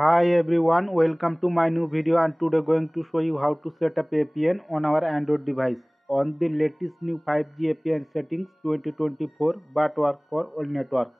Hi everyone, welcome to my new video and today going to show you how to set up APN on our Android device on the latest new 5G APN settings 2024 but work for all networks.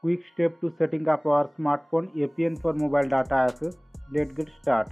Quick step to setting up our smartphone APN for mobile data access. Let's get start.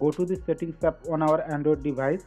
Go to the settings app on our Android device.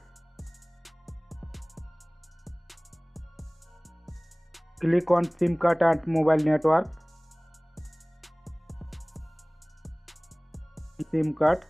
Click on SIM card and mobile network SIM card.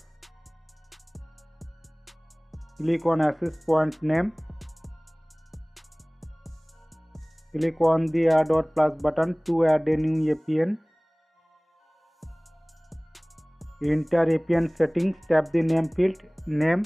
Click on access point name. Click on the add or plus button to add a new APN. Enter APN settings, tap the name field, name.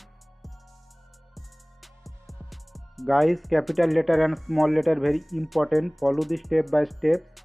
Guys, capital letter and small letter very important. Follow the step by step.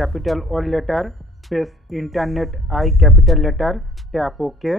Capital all letter space internet I capital letter tap okay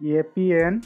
A P N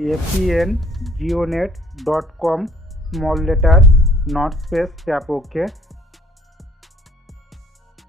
A P N Jio net dot com small letter not space tap okay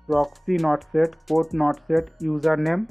proxy not set coat not set user name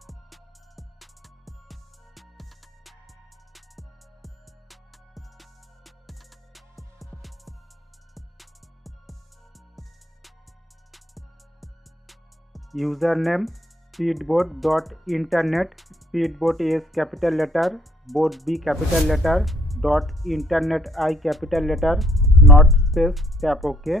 user name speed board dot internet speedboat S capital letter board B capital letter dot internet I capital letter not space tap okay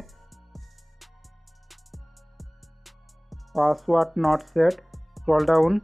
password not set scroll down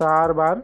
सार bar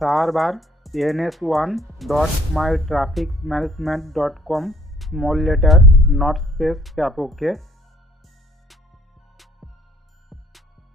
server server ns1 dot my traffic management dot com small letter not space tap ok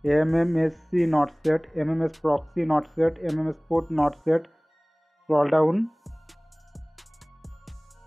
mmsc not set mms proxy not set mms port not set scroll down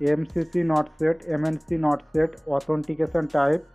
mcc not set mnc not set authentication type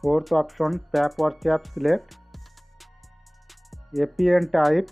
fourth option tap or tap select apn type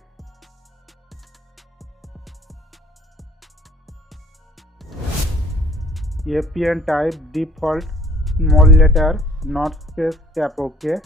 APN type default small letter not space tap OK.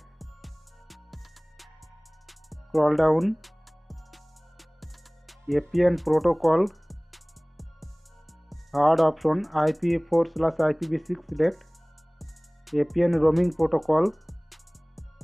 Scroll down APN protocol hard option IP4 slash IPv6 select APN roaming protocol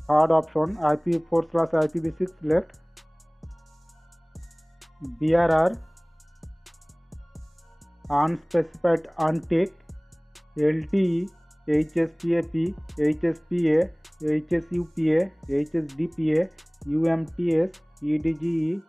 hard option IP4 slash IPv6 select BRR unspecified untick L T H S P A P H S P H S U P H S D P U M T S E D G E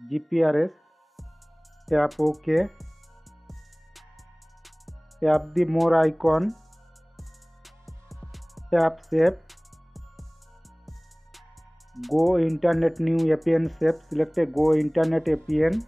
G P R S tap okay tap the more icon tap save go internet new APN save select go internet APN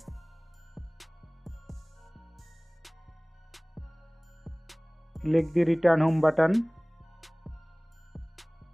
click the return home button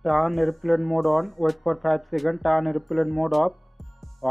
turn airplane mode on wait for 5 seconds turn airplane mode off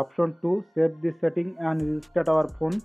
option 2 save this setting and restart our phone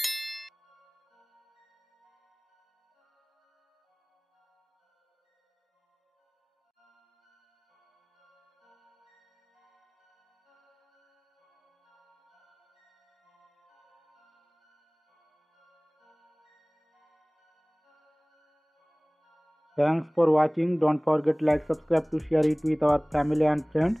Thanks for watching. Don't forget like, subscribe to share it with our family and friends.